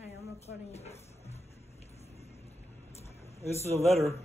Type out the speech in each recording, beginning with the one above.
I am recording you. This is a letter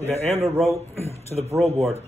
that Ander wrote to the parole board.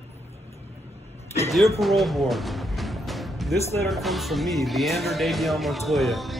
Dear parole board, this letter comes from me, Leander Davion Montoya,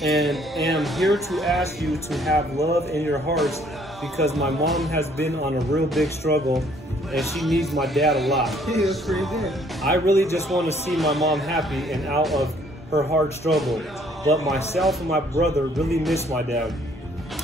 and am here to ask you to have love in your hearts because my mom has been on a real big struggle and she needs my dad a lot. I really just want to see my mom happy and out of her hard struggle, but myself and my brother really miss my dad.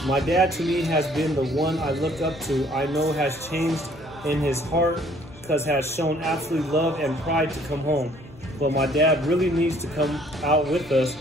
My dad to me has been the one I look up to. I know has changed in his heart because has shown absolute love and pride to come home. But my dad really needs to come out with us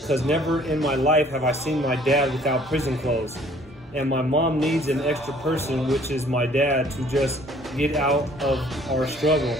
because never in my life have I seen my dad without prison clothes. And my mom needs an extra person, which is my dad, to just get out of our struggle.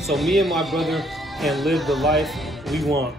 So me and my brother can live the life we want.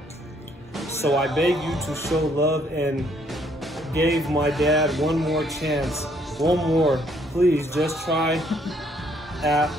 So I beg you to show love and gave my dad one more chance. One more. Please just try at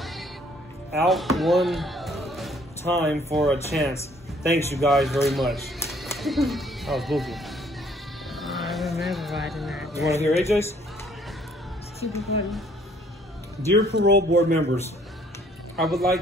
out one time for a chance. Thanks you guys very much. that was spooky. I remember writing that. You want to hear AJ's? Dear parole board members, I would like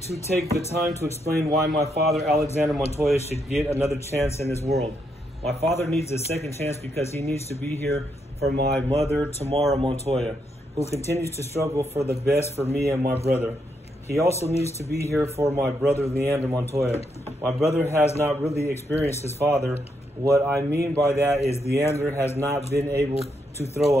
to take the time to explain why my father, Alexander Montoya, should get another chance in this world. My father needs a second chance because he needs to be here for my mother, Tamara Montoya, who continues to struggle for the best for me and my brother. He also needs to be here for my brother, Leander Montoya. My brother has not really experienced his father. What I mean by that is Leander has not been able to throw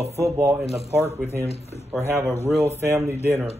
a football in the park with him or have a real family dinner.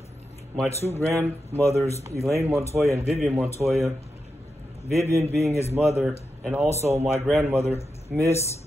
My two grandmothers, Elaine Montoya and Vivian Montoya, Vivian being his mother, and also my grandmother, miss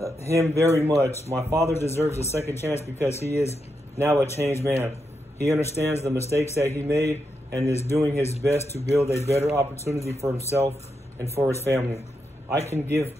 uh, him very much. My father deserves a second chance because he is now a changed man. He understands the mistakes that he made and is doing his best to build a better opportunity for himself and for his family. I can give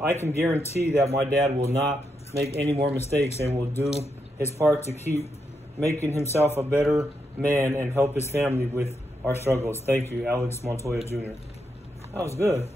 I can guarantee that my dad will not make any more mistakes and will do his part to keep making himself a better man and help his family with our struggles. Thank you, Alex Montoya Jr. That was good.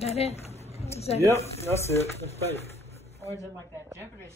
That it? Is that Yep, that's it. That's great. Or is it like that Jeopardy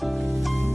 song?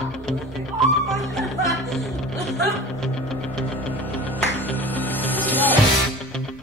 Let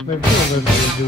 me do.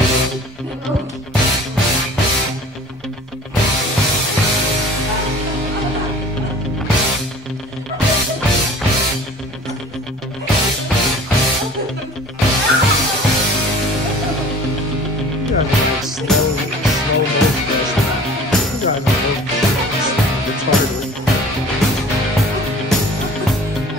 You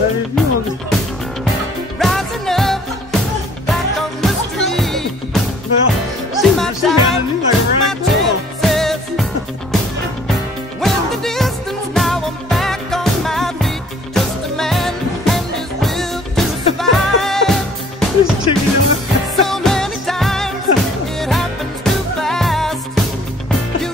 But you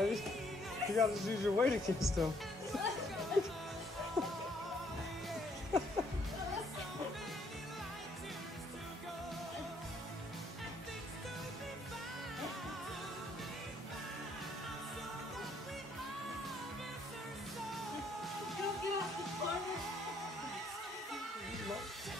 You gotta just use your weight against them.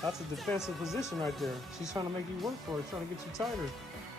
That's a defensive position right there. She's trying to make you work for it, trying to get you tired.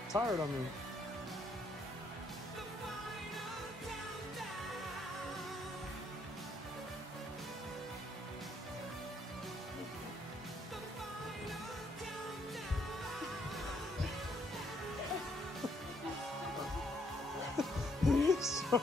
Tired, I mean. So,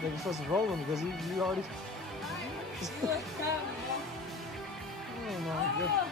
They're supposed to roll him because you, you already. oh, oh my god.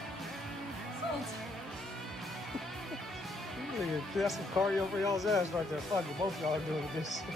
That's some cardio for y'all's ass right there. Fuck it, both y'all are doing this.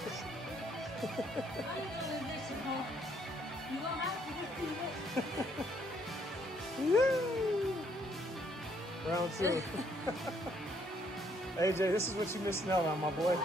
Woo! Round two. AJ, this is what you missing out on, my boy.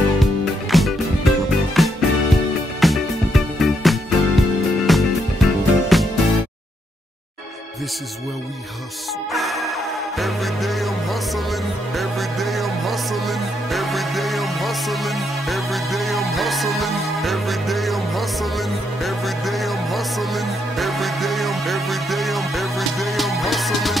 This is where we hustle. Every day I'm hustling, every day I'm hustling, every day I'm hustling, every day I'm hustling, every day I'm hustling, every day I'm hustling, every day I'm, every day I'm, every day I'm hustling.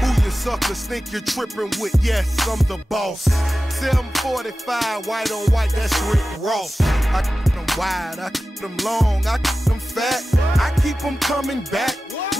Who you suckers think you're tripping with? Yes, I'm the boss. 745, white on white, that's Rick Ross. I keep them wide, I keep them long, I keep them fat. I keep them coming back,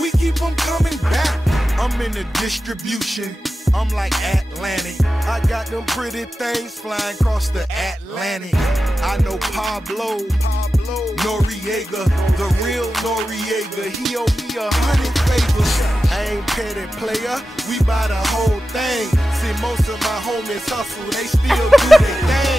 we keep them coming back. I'm in the distribution. I'm like Atlantic. I got them pretty things flying across the Atlantic. I know Pablo, Pablo Noriega, the real Noriega. He owe me a hundred favors. I ain't petty player, we buy the whole thing. See, most of my homies hustle, they still do their thing.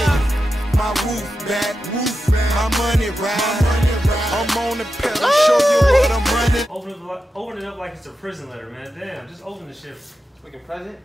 Like it's a prison letter, man. Damn, just open the shit. Looking present?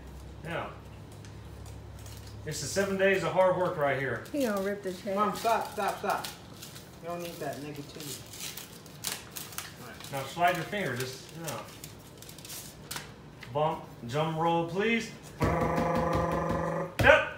Yeah. It's the seven days of hard work right here. He gonna rip the check. Mom, stop, stop, stop. You don't need that negativity. Now slide your finger, just, you know. Bump, jump roll, please. Yep.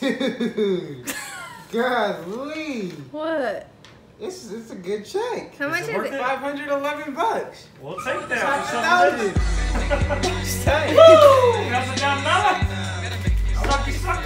Dude, golly. What? It's, it's a good check. How much it is worth it? it? 511 bucks. We'll take that. for seven thousand. days. Stay. That's a damn dollar. Sucky, sucky.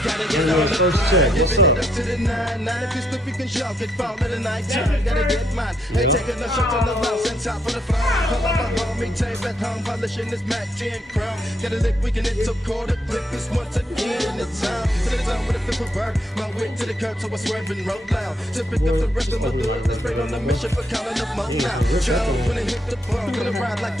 What's up? up to the nine, nine. If you slip, you can jump. It fall at the night time. Gotta get mine. Ain't taking a shot on the mouse and top of the phone. Pull up my homie tape at home, polishing this Mac 10 crown. Got a lick, we can hit so quarter clip this once again. It's time to the time with a flip of bird. My wit to the curb, so I swerve and roll loud. To pick up the rest of my goods, let's straight on the mission for counting up my now. Joe, when it hit the bar, gonna ride like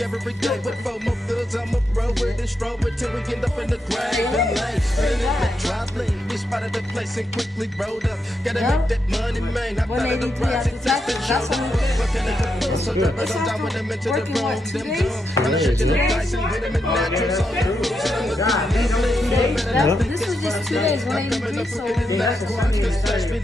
every day with four more thugs. I'm a bro with it, till we end up in the grave and lane. Spinning in the drive we spotted the place and quickly rolled up. Gotta Yeah. make that money, man. Hop out of the 183 ride, after taxes, that's showed how up. Working at the pool, so good. drop it on down with them into the Working, room. what, two Them days? doom. Kinda shaking the dice and hit 'em in naturals on the cruise. And I'm looking God, they don't two days. That, this was just two days, 183, so back, cause flesh be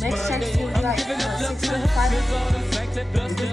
next check money. should be like 605.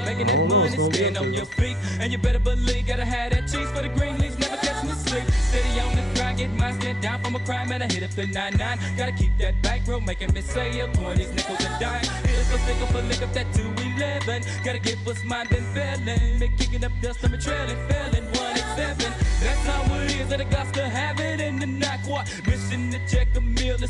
Making that money, stand on your feet. And you better believe, gotta have that cheese for the green leaves, never catch me sleep. Steady on the grind, get mine, stand down from a crime, and I hit up the 99. Gotta keep that bankroll, making me sale, 20s, nickels, and dime. Up a stick up a lick up that 211. Gotta get what's mine, been failing. Me kicking up dust, I'm a trailing, failing, 187. That's how it is, and I got to have it in the night. What? Mission to check a meal, and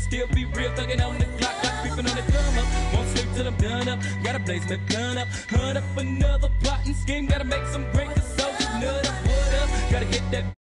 still be real, thugging on the clock, like creeping on the thumb up. Won't sleep till I'm done up. Gotta blaze my gun up. Hunt up another plot and scheme. Gotta make some great soldiers nut up. What up? Gotta get that.